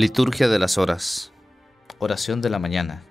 Liturgia de las Horas. Oración de la mañana.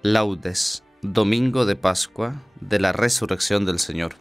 Laudes. Domingo de Pascua de la Resurrección del Señor.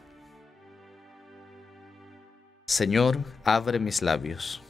Señor, abre mis labios,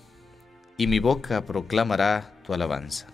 y mi boca proclamará tu alabanza.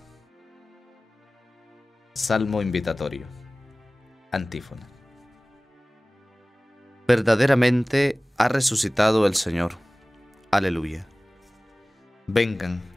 Salmo invitatorio. Antífona. Verdaderamente ha resucitado el Señor. Aleluya. Vengan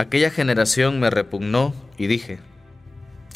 Aquella generación me repugnó y dije,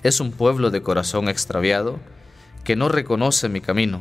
es un pueblo de corazón extraviado que no reconoce mi camino.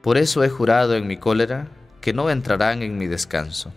Por eso he jurado en mi cólera que no entrarán en mi descanso.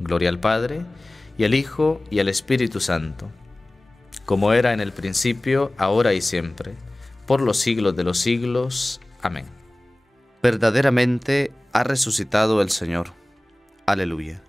Gloria al Padre, y al Hijo, y al Espíritu Santo, como era en el principio, ahora y siempre, por los siglos de los siglos. Amén. Verdaderamente ha resucitado el Señor. Aleluya.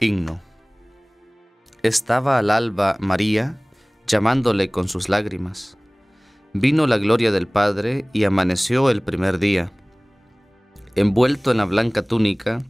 Himno. Estaba al alba María, llamándole con sus lágrimas. Vino la gloria del Padre y amaneció el primer día. Envuelto en la blanca túnica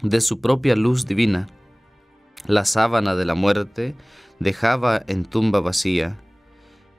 de su propia luz divina, la sábana de la muerte dejaba en tumba vacía.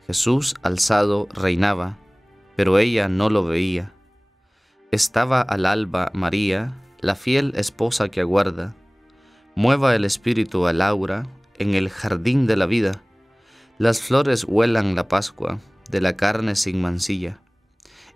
Jesús alzado reinaba, pero ella no lo veía. Estaba al alba María, la fiel esposa que aguarda Mueva el espíritu al aura en el jardín de la vida. Las flores huelan la Pascua de la carne sin mancilla.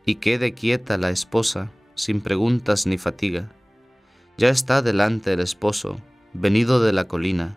Y quede quieta la esposa sin preguntas ni fatiga. Ya está delante el esposo, venido de la colina.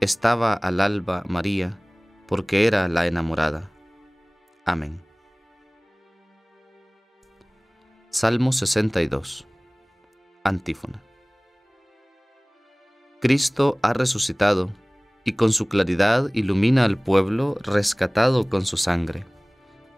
Estaba al alba María, porque era la enamorada. Amén. Salmo 62. Antífona. Cristo ha resucitado y con su claridad ilumina al pueblo rescatado con su sangre.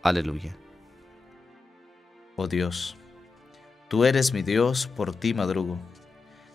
Aleluya. Oh Dios, tú eres mi Dios, por ti madrugo.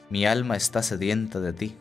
Mi alma está sedienta de ti.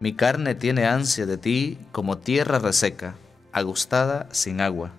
Mi carne tiene ansia de ti como tierra reseca, agustada sin agua.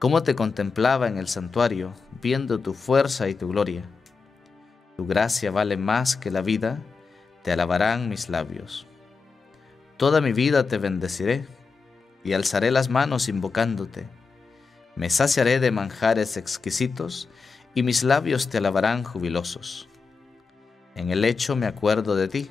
Cómo te contemplaba en el santuario, viendo tu fuerza y tu gloria. Tu gracia vale más que la vida, te alabarán mis labios. Toda mi vida te bendeciré y alzaré las manos invocándote. Me saciaré de manjares exquisitos y mis labios te alabarán jubilosos. En el lecho me acuerdo de ti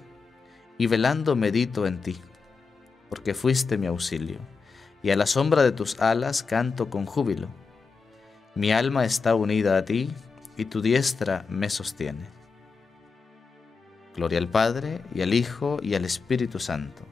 y velando medito en ti, porque fuiste mi auxilio, y a la sombra de tus alas canto con júbilo. Mi alma está unida a ti y tu diestra me sostiene. Gloria al Padre, y al Hijo, y al Espíritu Santo,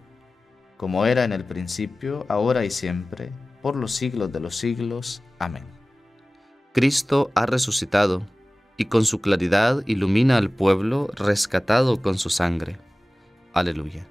como era en el principio, ahora y siempre, por los siglos de los siglos. Amén. Cristo ha resucitado, y con su claridad ilumina al pueblo rescatado con su sangre. Aleluya.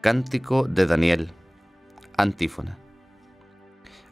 Cántico de Daniel. Antífona.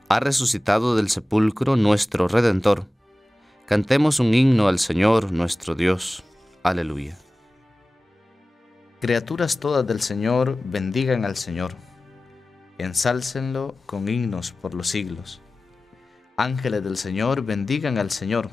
Ha resucitado del sepulcro nuestro Redentor. Cantemos un himno al Señor nuestro Dios. Aleluya. Criaturas todas del Señor, bendigan al Señor. Ensálcenlo con himnos por los siglos. Ángeles del Señor, bendigan al Señor.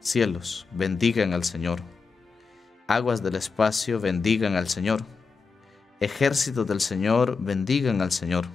Cielos, bendigan al Señor. Aguas del espacio, bendigan al Señor. Ejércitos del Señor, bendigan al Señor.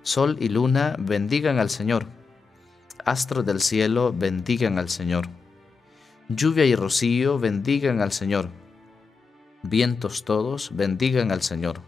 Sol y luna, bendigan al Señor. Astros del cielo, bendigan al Señor lluvia y rocío bendigan al Señor. Vientos todos, bendigan al Señor.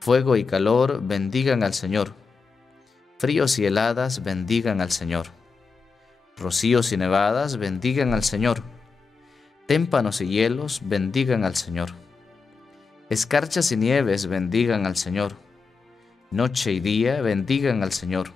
Fuego y calor, bendigan al Señor. Fríos y heladas, bendigan al Señor. Rocíos y nevadas, bendigan al Señor. Témpanos y hielos, bendigan al Señor. Escarchas y nieves, bendigan al Señor. Noche y día, bendigan al Señor.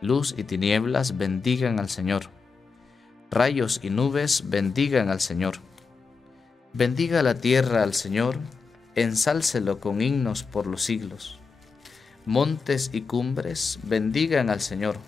Luz y tinieblas, bendigan al Señor. Rayos y nubes, bendigan al Señor. Bendiga la tierra al Señor, ensálcelo con himnos por los siglos. Montes y cumbres, bendigan al Señor.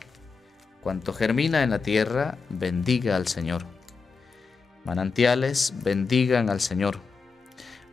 Cuanto germina en la tierra, bendiga al Señor. Manantiales, bendigan al Señor.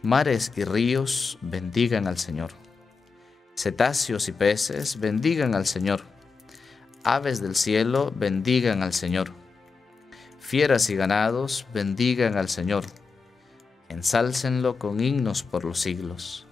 Mares y ríos, bendigan al Señor. Cetáceos y peces, bendigan al Señor. Aves del cielo, bendigan al Señor. Fieras y ganados, bendigan al Señor ensálcenlo con himnos por los siglos.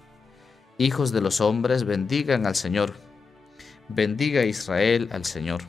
Hijos de los hombres, bendigan al Señor. Bendiga Israel al Señor.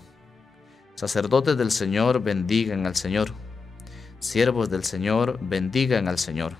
Sacerdotes del Señor, bendigan al Señor. Siervos del Señor, bendigan al Señor.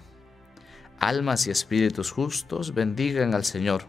Almas y espíritus justos, bendigan al Señor.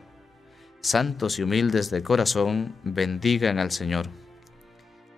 Santos y humildes de corazón, bendigan al Señor.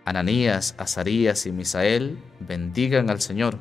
Ananías, Azarías y Misael, bendigan al Señor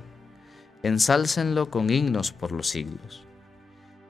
ensálcenlo con himnos por los siglos.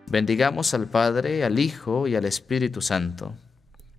Bendigamos al Padre, al Hijo y al Espíritu Santo.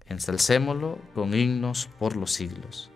Ensalcémoslo con himnos por los siglos.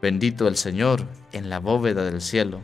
Bendito el Señor en la bóveda del cielo,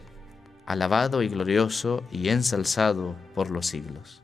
alabado y glorioso y ensalzado por los siglos.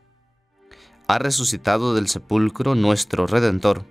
Ha resucitado del sepulcro nuestro Redentor.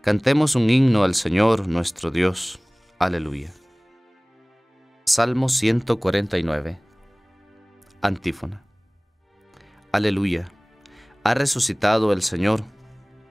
Cantemos un himno al Señor nuestro Dios. Aleluya. Salmo 149 Antífona. Aleluya. Ha resucitado el Señor,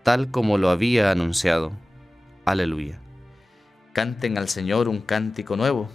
tal como lo había anunciado. Aleluya. Canten al Señor un cántico nuevo.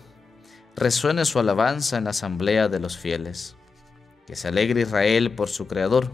Resuene su alabanza en la asamblea de los fieles. Que se alegre Israel por su Creador,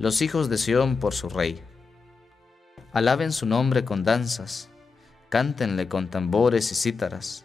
los hijos de Sión por su Rey. Alaben su nombre con danzas, cántenle con tambores y cítaras,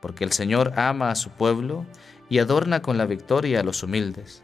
porque el Señor ama a su pueblo y adorna con la victoria a los humildes.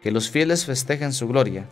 Que los fieles festejen su gloria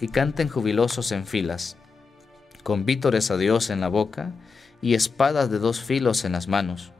y canten jubilosos en filas, con vítores a Dios en la boca y espadas de dos filos en las manos,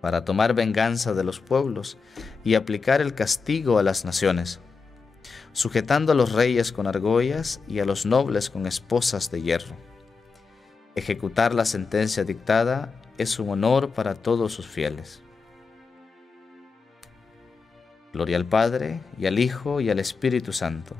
para tomar venganza de los pueblos y aplicar el castigo a las naciones, sujetando a los reyes con argollas y a los nobles con esposas de hierro. Ejecutar la sentencia dictada es un honor para todos sus fieles. Gloria al Padre, y al Hijo, y al Espíritu Santo,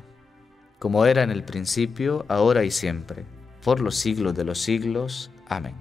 como era en el principio, ahora y siempre, por los siglos de los siglos. Amén.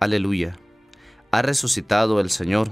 Aleluya. Ha resucitado el Señor,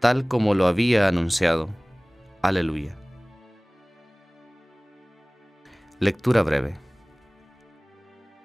tal como lo había anunciado. Aleluya. Lectura breve.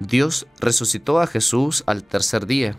Dios resucitó a Jesús al tercer día,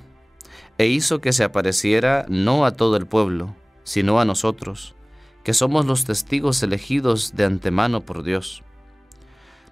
e hizo que se apareciera no a todo el pueblo, sino a nosotros que somos los testigos elegidos de antemano por Dios.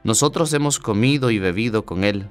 Nosotros hemos comido y bebido con Él,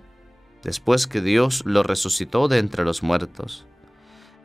después que Dios lo resucitó de entre los muertos.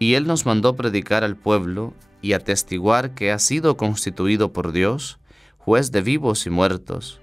Y Él nos mandó predicar al pueblo y atestiguar que ha sido constituido por Dios, juez de vivos y muertos.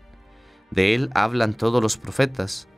De Él hablan todos los profetas,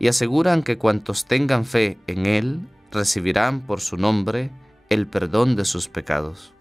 y aseguran que cuantos tengan fe en Él recibirán por su nombre el perdón de sus pecados.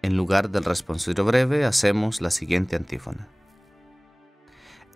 En lugar del responsorio breve, hacemos la siguiente antífona.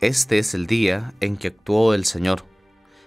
Este es el día en que actuó el Señor.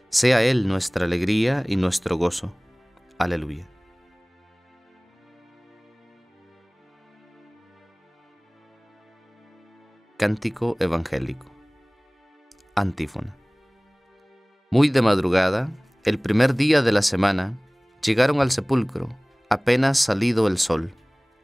Sea Él nuestra alegría y nuestro gozo. Aleluya. Cántico Evangélico. Antífona. Muy de madrugada, el primer día de la semana, llegaron al sepulcro, apenas salido el sol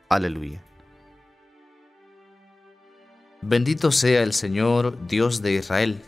Aleluya. Bendito sea el Señor, Dios de Israel,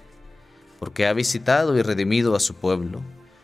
porque ha visitado y redimido a su pueblo,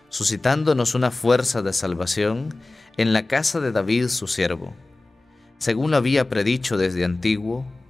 suscitándonos una fuerza de salvación en la casa de David su siervo, según lo había predicho desde antiguo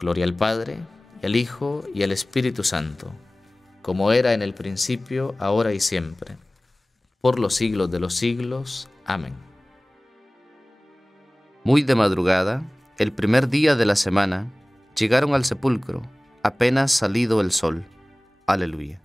Gloria al Padre, y al Hijo, y al Espíritu Santo, como era en el principio, ahora y siempre, por los siglos de los siglos. Amén. Muy de madrugada, el primer día de la semana, llegaron al sepulcro, apenas salido el sol. Aleluya.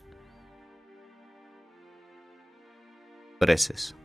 Preces.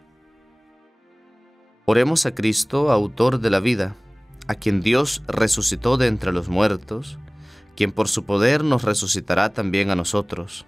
Oremos a Cristo, autor de la vida, a quien Dios resucitó de entre los muertos, quien por su poder nos resucitará también a nosotros,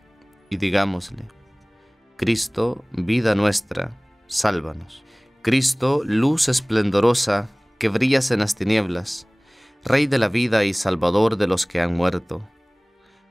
y digámosle, Cristo, vida nuestra, sálvanos. Cristo, luz esplendorosa que brillas en las tinieblas, Rey de la vida y Salvador de los que han muerto,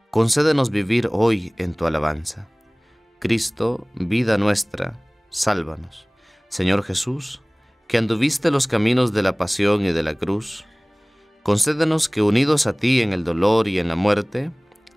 concédenos vivir hoy en tu alabanza. Cristo, vida nuestra, sálvanos. Señor Jesús, que anduviste los caminos de la pasión y de la cruz, concédenos que unidos a ti en el dolor y en la muerte,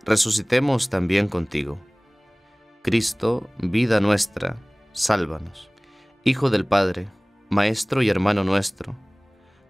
resucitemos también contigo. Cristo, vida nuestra, sálvanos. Hijo del Padre, Maestro y hermano nuestro,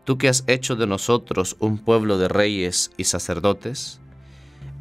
tú que has hecho de nosotros un pueblo de reyes y sacerdotes,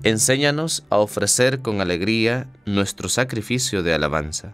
enséñanos a ofrecer con alegría nuestro sacrificio de alabanza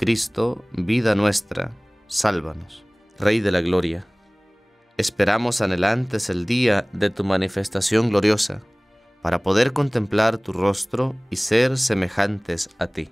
Cristo, vida nuestra, sálvanos. Rey de la Gloria, esperamos anhelantes el día de tu manifestación gloriosa, para poder contemplar tu rostro y ser semejantes a ti.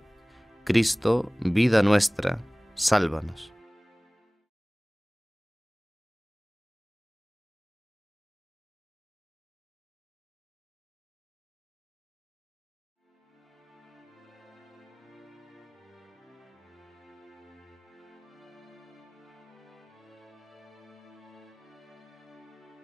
Cristo, vida nuestra, sálvanos.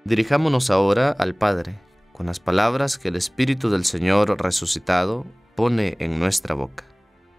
Dirijámonos ahora al Padre, con las palabras que el Espíritu del Señor resucitado pone en nuestra boca.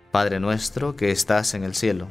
Padre nuestro que estás en el cielo,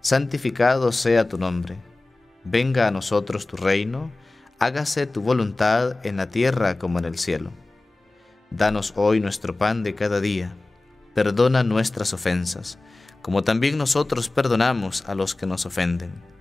santificado sea tu nombre. Venga a nosotros tu reino, hágase tu voluntad en la tierra como en el cielo. Danos hoy nuestro pan de cada día. Perdona nuestras ofensas, como también nosotros perdonamos a los que nos ofenden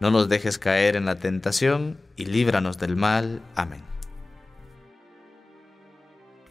no nos dejes caer en la tentación y líbranos del mal. Amén.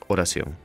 Oración.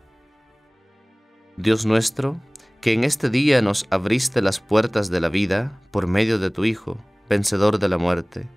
Dios nuestro, que en este día nos abriste las puertas de la vida por medio de tu Hijo, vencedor de la muerte,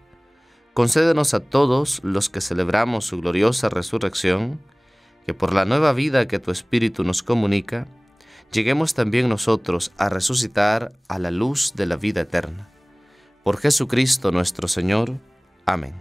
concédenos a todos los que celebramos su gloriosa resurrección, que por la nueva vida que tu Espíritu nos comunica, lleguemos también nosotros a resucitar a la luz de la vida eterna por Jesucristo nuestro Señor. Amén.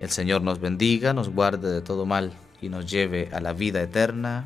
El Señor nos bendiga, nos guarde de todo mal y nos lleve a la vida eterna.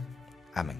Amén.